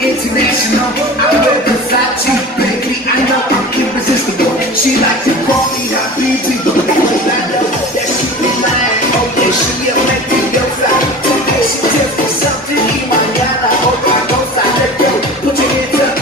international. I wear Versace, baby. I know I'm irresistible. She likes to call me Habibi, but I know that she be lying. Oh she a mafiosa. Today she tells me something in my yada. Oh, I go side, let. Put your hands up,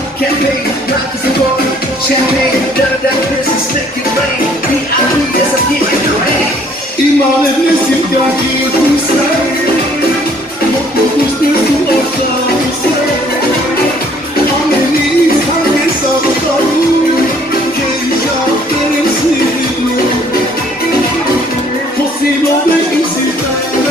just a glory. Champagne, da da da, business, sticky rain. B.I.B. as I'm getting the rain. İman etmesin gaki kuşlar Mutlu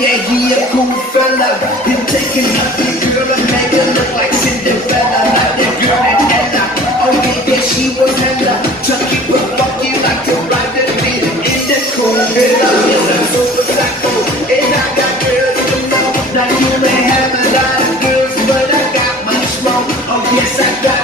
yeah, he a cool fella. He taking up the girl and make her look like Cinderella, like the girl in Ella. Oh yeah, she was hella. Chucky but funky like to ride the beat in the cool. Yes, I'm super psycho, and I got girls to know. Now you may have a lot of girls, but I got much more. Oh yes, I got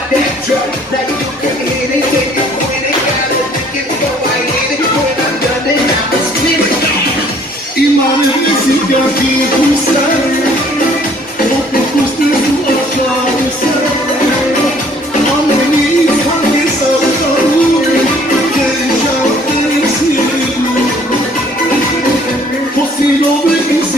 imare mizika ki kusare